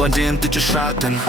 блондин, чи шатен?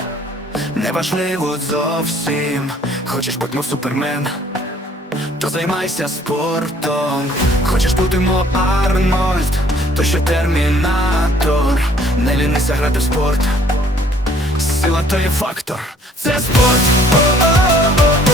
Неважливо зовсім. Хочеш бути мов супермен? То займайся спортом. Хочеш бути мов Арнольд? То ще термінатор. Не лінися грати в спорт. Сила то є фактор. Це спорт. О-о-о-о-о. До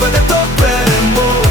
веде до перемог.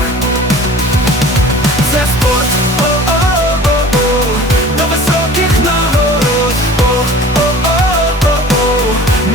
Це спорт. О-о-о-о-о. До високих нагород. О-о-о-о-о.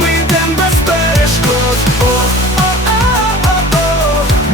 Ми йдем без перешкод. О-о-о-о-о.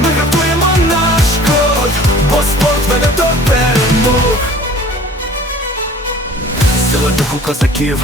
Ми готуємо наш код Бо спорт веде до перемог. Сила духу козаків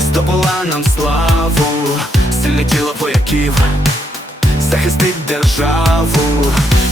Здобула нам славу. Сильне тіло вояків захистить державу,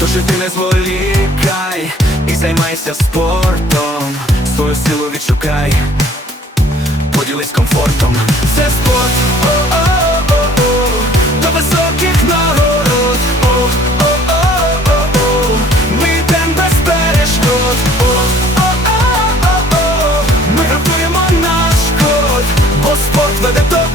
тож і ти не зволікай і займайся спортом,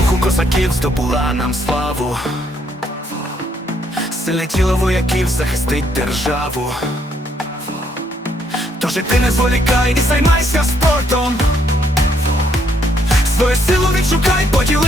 духу козаків здобула нам славу. Сильне тіло вояків захистить державу. Тож і ти не зволікай і займайся спортом. Свою силу відшукай, поділ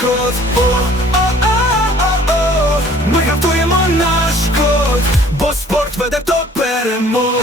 код. О о о о о. Ми гартуємо наш код, бо спорт веде до перемог.